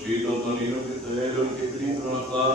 άμεσους, των σύντων των ήλων και τέλων και κρύφων αυτά,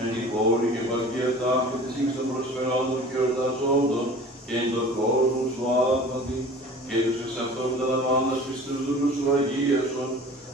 εν τη πόλη και παρκία τάφη της ύξης των προσφερόντων και ορταζόντων, και εν τον κόσμο σου άπατη, και τους εξ αυτών τα λαμβάνοντας πιστούς δούλους σου αγίασον,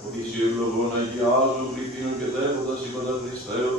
ότι σε ευλογών αγιάζουν πληθύνων και τέποντας υπαντα Χριστέου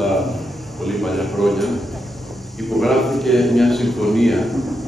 στα πολύ παλιά χρόνια υπογράφηκε μια συμφωνία,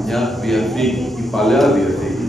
μια διαθήκη, η παλαιά διαθήκη,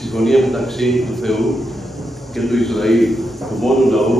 συμφωνία μεταξύ του Θεού και του Ισραήλ, του μόνου λαού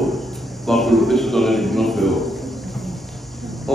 που ακολουθούσε τον ελληνικό Θεό.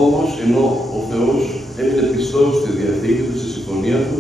Όμως, ενώ ο Θεός έμεινε πιστός στη διαθήκη του, στη συμφωνία του,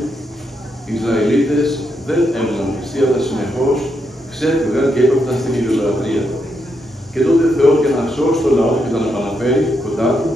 οι Ισραηλίτες δεν έμειναν πιστοί, αλλά συνεχώς ξέφυγαν και έπρεπαν στην ιδιολατρία. Και τότε ο Θεός για να σώσει τον λαό και να τον επαναφέρει κοντά του,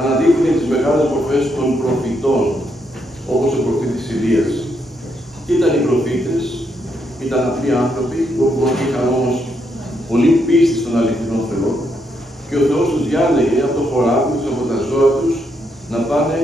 αναδείχνει τις μεγάλες μορφές των προφητών, όπως ο προφήτης Ηλίας. Τι ήταν οι προφήτες, ήταν απλοί άνθρωποι που είχαν όμως πολύ πίστη στον αληθινό Θεό και ο Θεός τους διάλεγε από το χωράφι τους, από τα ζώα τους, να πάνε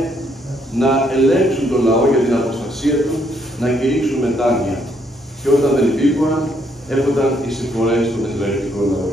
να ελέγξουν τον λαό για την αποστασία του, να κηρύξουν μετάνοια. Και όταν δεν πήγαν, έρχονταν οι συμφορές στον Ισραηλιτικό λαό.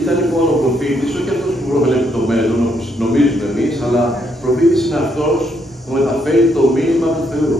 Ήταν λοιπόν ο προφήτης, όχι αυτός που προβλέπει το μέλλον, όπως νομίζουμε εμείς, αλλά προφήτης είναι αυτός που μεταφέρει το μήνυμα του Θεού.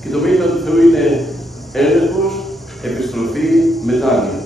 Και το μήνυμα του Θεού είναι έλεγχος, επιστροφή, μετάνοια.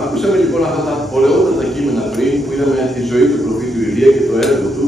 Ακούσαμε λοιπόν αυτά τα ωραιότατα κείμενα πριν που είδαμε τη ζωή του προφήτου Ηλία και το έργο του.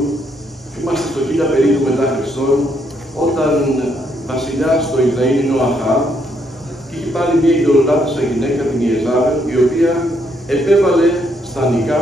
Είμαστε στο 1000 περίπου μετά Χριστόν, όταν βασιλιά στο Ισραήλ είναι ο Αχάβ και είχε πάλι μια ιδεολάτησα γυναίκα, την Ιεζάβελ, η οποία επέβαλε στα νικά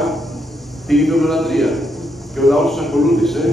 την ιδεολατρία. Και ο λαός τους ακολούθησε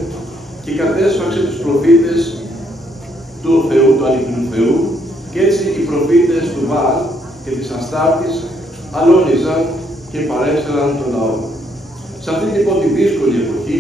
και κατέσφαξε τους προφήτες του Θεού, του αληθινού Θεού, και έτσι οι προφήτες του Βάλ και της Αστάρτης αλώνιζαν και παρέστεραν τον λαό. Σε αυτή λοιπόν τη δύσκολη εποχή,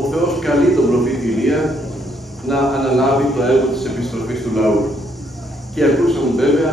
ο Θεός καλεί τον προφήτη Ηλία να αναλάβει το έργο της επιστροφής του λαού. Και ακούσαμε βέβαια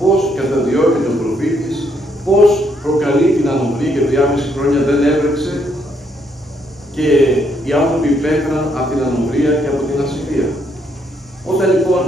πώς καταδιώκεται ο προφήτης, πώς προκαλεί την ανομβρή και διάμεση χρόνια δεν έβρεξε και οι άνθρωποι πέθαναν από την ανομβρία και από την ασυλία. Όταν λοιπόν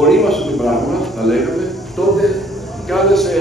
ορίμασε το πράγμα, τα λέγαμε, τότε κάλεσε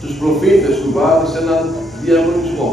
τους προφήτες του Βάδη σε έναν διαγωνισμό.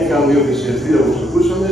Έκαναν δύο θυσιαστήρια όπως ακούσαμε,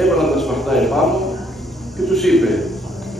έβαλαν τα σπαρτά επάνω και τους είπε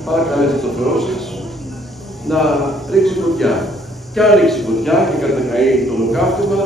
παρακαλέστε το Θεό σας να ρίξει φωτιά. Και αν ρίξει φωτιά και κατακαεί το ολοκαύτωμα,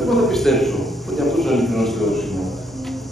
εγώ θα πιστέψω ότι αυτός είναι ο αληθινός Θεός είναι.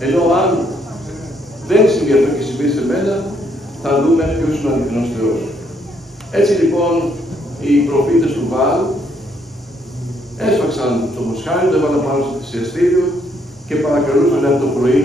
Ενώ αν δεν συμβεί αυτό και συμβεί σε μένα, θα δούμε ποιος είναι ο αληθινός Θεός. Έτσι λοιπόν οι προφήτες του Βάλ έσφαξαν το μοσχάρι, το έβαλαν πάνω στο θυσιαστήριο και παρακαλούσαν από το πρωί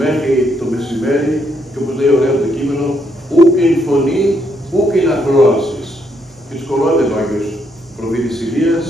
μέχρι το μεσημέρι και όπως λέει ωραίο το κείμενο, ούκ εν φωνή, ούκ εν ακρόασης. Και τους κορώνεται ο Άγιος προφήτης Ηλίας,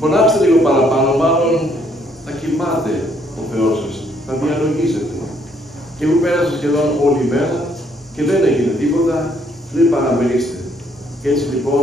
φωνάξτε λίγο παραπάνω, μάλλον θα κοιμάται ο Θεός σας, θα διαλογίζετε. Και εγώ πέρασα σχεδόν όλη η μέρα και δεν έγινε τίποτα, δεν παραμερίστε. Και έτσι λοιπόν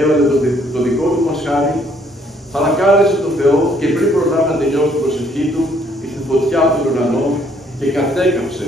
έβαλε το, το δικό του μας χάρη, παρακάλεσε τον Θεό και πριν προλάβει να τελειώσει την προσευχή του, ήρθε φωτιά από τον ουρανό και κατέκαψε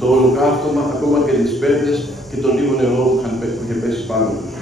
το ολοκαύτωμα ακόμα και τις πέτρες και τον λίγο νερό που, είχαν, που είχε πέσει πάνω τους.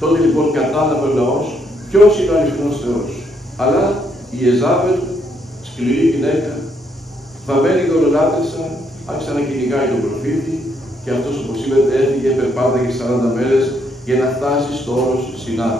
Τότε λοιπόν κατάλαβε ο λαός ποιος είναι ο αληθινός Θεός; Αλλά η Εζάβελ, σκληρή γυναίκα, βαμμένη δολολάτρησα, άρχισε να κυνηγάει τον προφήτη και αυτός όπως είπατε έφυγε, περπάταγε 40 μέρες για να φτάσει στο όρος Σινά.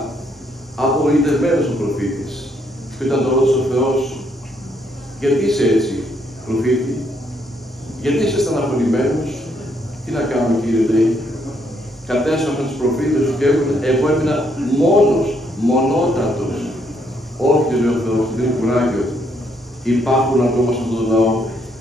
Απογοητευμένος ο προφήτης. Και ήταν το ρώτησε ο Θεός, γιατί είσαι έτσι, προφήτη, γιατί είσαι στεναχωρημένος, τι να κάνω κύριε λέει, κατέσσερα τους προφήτες σου και εγώ έμεινα μόνος, μονότατος. Όχι λέει ο Θεός, δεν είναι κουράγιο. Υπάρχουν ακόμα σε αυτόν τον λαό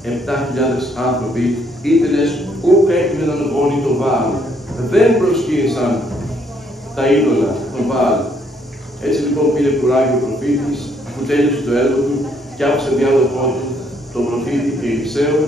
7.000 άνθρωποι, ήτρες ούκ έκριναν όλοι το Βάλ. Δεν προσκύνησαν τα είδωλα των Βάλ. Έτσι λοιπόν πήρε κουράγιο ο προφήτης που τέλειωσε το έργο του και άφησε διάδοχό του, τον προφήτη Ελισαίο,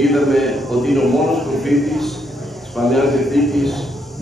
είδαμε ότι είναι ο μόνος προφήτης της Παλαιάς Διαθήκης,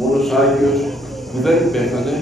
μόνος Άγιος, που δεν πέθανε,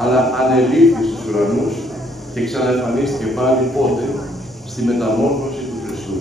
αλλά ανελήφθη στους ουρανούς και ξαναεμφανίστηκε πάλι πότε, στη μεταμόρφωση του Χριστού.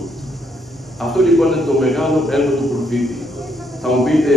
Αυτό λοιπόν είναι το μεγάλο έργο του προφήτη. Θα μου πείτε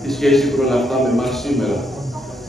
τι σχέση έχουν όλα αυτά με εμάς σήμερα.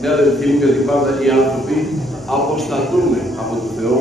Ναι, αδελφοί μου, γιατί πάντα οι άνθρωποι αποστατούμε από τον Θεό,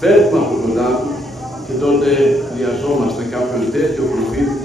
φεύγουμε από κοντά τους και τότε χρειαζόμαστε κάποιον τέτοιο προφήτη,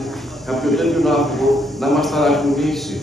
κάποιον τέτοιο άνθρωπο να μας ταρακουνήσει,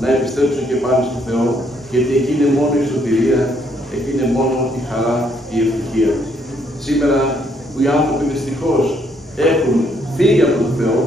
να επιστρέψουν και πάλι στον Θεό, γιατί εκεί είναι μόνο η σωτηρία, εκεί είναι μόνο η χαρά, η ευτυχία. Σήμερα που οι άνθρωποι δυστυχώς έχουν φύγει από τον Θεό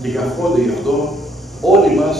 και καθόνται γι' αυτό, όλοι μας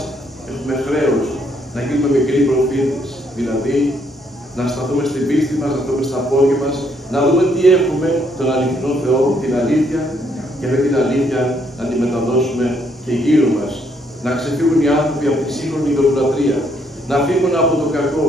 έχουμε χρέος να γίνουμε μικροί προφήτες, δηλαδή να σταθούμε στην πίστη μας, να σταθούμε στα πόδια μας, να δούμε τι έχουμε τον αληθινό Θεό, την αλήθεια και αυτή την αλήθεια να τη μεταδώσουμε και γύρω μας. Να ξεφύγουν οι άνθρωποι από τη σύγχρονη ιδεοκρατία, να φύγουν από το κακό,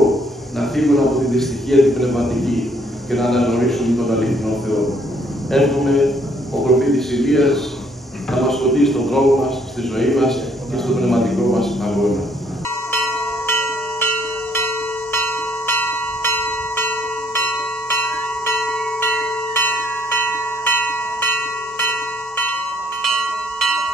να φύγουν από τη δυστυχία την πνευματική και να αναγνωρίσουν τον αληθινό Θεό. Εύχομαι ο προφήτης Ηλίας να μας φωτίσει στον δρόμο μας, στη ζωή μας και στο πνευματικό μας αγώνα.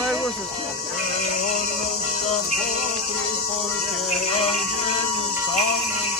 Nueve voces. Que honra.